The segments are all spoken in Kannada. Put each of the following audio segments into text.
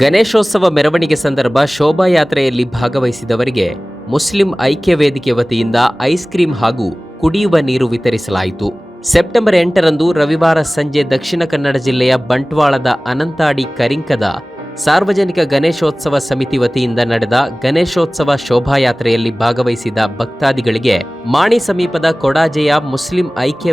ಗಣೇಶೋತ್ಸವ ಮೆರವಣಿಗೆ ಸಂದರ್ಭ ಶೋಭಾಯಾತ್ರೆಯಲ್ಲಿ ಭಾಗವಹಿಸಿದವರಿಗೆ ಮುಸ್ಲಿಂ ಐಕ್ಯ ವೇದಿಕೆ ವತಿಯಿಂದ ಐಸ್ ಕ್ರೀಂ ಹಾಗೂ ಕುಡಿಯುವ ನೀರು ವಿತರಿಸಲಾಯಿತು. ಸೆಪ್ಟೆಂಬರ್ ಎಂಟರಂದು ರವಿವಾರ ಸಂಜೆ ದಕ್ಷಿಣ ಕನ್ನಡ ಜಿಲ್ಲೆಯ ಬಂಟ್ವಾಳದ ಅನಂತಾಡಿ ಕರಿಂಕದ ಸಾರ್ವಜನಿಕ ಗಣೇಶೋತ್ಸವ ಸಮಿತಿ ವತಿಯಿಂದ ನಡೆದ ಗಣೇಶೋತ್ಸವ ಶೋಭಾಯಾತ್ರೆಯಲ್ಲಿ ಭಾಗವಹಿಸಿದ ಭಕ್ತಾದಿಗಳಿಗೆ ಮಾಣಿ ಸಮೀಪದ ಕೊಡಾಜೆಯ ಮುಸ್ಲಿಂ ಐಕ್ಯ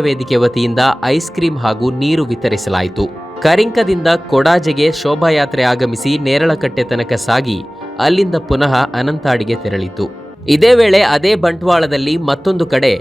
ವೇದಿಕೆ ವತಿಯಿಂದ ಐಸ್ ಕ್ರೀಂ ಹಾಗೂ ನೀರು ವಿತರಿಸಲಾಯಿತು. ಕರಿಂಕದಿಂದ ಕೊಡಾಜೆಗೆ ಶೋಭಾಯಾತ್ರೆ ಆಗಮಿಸಿ ನೇರಳಕಟ್ಟೆ ತನಕ ಸಾಗಿ ಅಲ್ಲಿಂದ ಪುನಃ ಅನಂತಾಡಿಗೆ ತೆರಳಿತು. ಇದೇ ವೇಳೆ ಅದೇ ಬಂಟ್ವಾಳದಲ್ಲಿ ಮತ್ತೊಂದು ಕಡೆ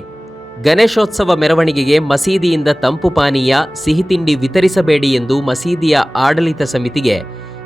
ಗಣೇಶೋತ್ಸವ ಮೆರವಣಿಗೆಗೆ ಮಸೀದಿಯಿಂದ ತಂಪು ಪಾನೀಯ, ಸಿಹಿತಿಂಡಿ ವಿತರಿಸಬೇಡಿ ಎಂದು ಮಸೀದಿಯ ಆಡಳಿತ ಸಮಿತಿಗೆ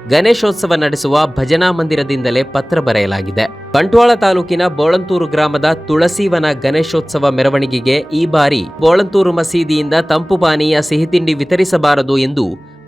ಗಣೇಶೋತ್ಸವ ನಡೆಸುವ ಭಜನಾ ಮಂದಿರದಿಂದಲೇ ಪತ್ರ ಬರೆಯಲಾಗಿದೆ. ಬಂಟ್ವಾಳ ತಾಲೂಕಿನ ಬೋಳಂತೂರು ಗ್ರಾಮದ ತುಳಸಿವನ ಗಣೇಶೋತ್ಸವ ಮೆರವಣಿಗೆಗೆ ಈ ಬಾರಿ ಬೋಳಂತೂರು ಮಸೀದಿಯಿಂದ ತಂಪು ಪಾನೀಯ ಸಿಹಿತಿಂಡಿ ವಿತರಿಸಬಾರದು ಎಂದು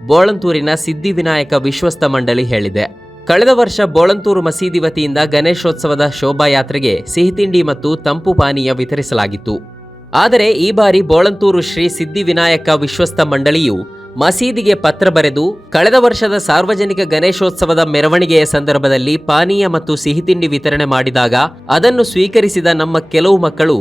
ಬೋಳಂತೂರಿನ ಸಿದ್ಧಿವಿನಾಯಕ ವಿಶ್ವಸ್ತ ಮಂಡಳಿ ಹೇಳಿದೆ. ಕಳೆದ ವರ್ಷ ಬೋಳಂತೂರು ಮಸೀದಿ ವತಿಯಿಂದ ಗಣೇಶೋತ್ಸವದ ಶೋಭಾಯಾತ್ರೆಗೆ ಸಿಹಿತಿಂಡಿ ಮತ್ತು ತಂಪು ಪಾನೀಯ ವಿತರಿಸಲಾಗಿತ್ತು. ಆದರೆ ಈ ಬಾರಿ ಬೋಳಂತೂರು ಶ್ರೀ ಸಿದ್ಧಿವಿನಾಯಕ ವಿಶ್ವಸ್ತ ಮಂಡಳಿಯು ಮಸೀದಿಗೆ ಪತ್ರ ಬರೆದು ಕಳೆದ ವರ್ಷದ ಸಾರ್ವಜನಿಕ ಗಣೇಶೋತ್ಸವದ ಮೆರವಣಿಗೆಯ ಸಂದರ್ಭದಲ್ಲಿ ಪಾನೀಯ ಮತ್ತು ಸಿಹಿತಿಂಡಿ ವಿತರಣೆ ಮಾಡಿದಾಗ ಅದನ್ನು ಸ್ವೀಕರಿಸಿದ ನಮ್ಮ ಕೆಲವು ಮಕ್ಕಳು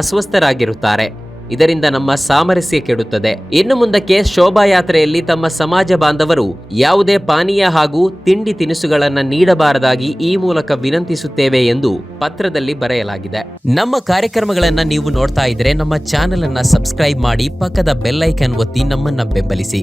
ಅಸ್ವಸ್ಥರಾಗಿರುತ್ತಾರೆ. ಇದರಿಂದ ನಮ್ಮ ಸಾಮರಸ್ಯ ಕೆಡುತ್ತದೆ. ಇನ್ನು ಮುಂದಕ್ಕೆ ಶೋಭಾಯಾತ್ರೆಯಲ್ಲಿ ತಮ್ಮ ಸಮಾಜ ಬಾಂಧವರು ಯಾವುದೇ ಪಾನೀಯ ಹಾಗೂ ತಿಂಡಿ ತಿನಿಸುಗಳನ್ನು ನೀಡಬಾರದಾಗಿ ಈ ಮೂಲಕ ವಿನಂತಿಸುತ್ತೇವೆ ಎಂದು ಪತ್ರದಲ್ಲಿ ಬರೆಯಲಾಗಿದೆ. ನಮ್ಮ ಕಾರ್ಯಕ್ರಮಗಳನ್ನು ನೀವು ನೋಡ್ತಾ ಇದ್ರೆ ನಮ್ಮ ಚಾನೆಲ್ ಅನ್ನ ಸಬ್ಸ್ಕ್ರೈಬ್ ಮಾಡಿ ಪಕ್ಕದ ಬೆಲ್ಲೈಕನ್ ಒತ್ತಿ ನಮ್ಮನ್ನ ಬೆಂಬಲಿಸಿ.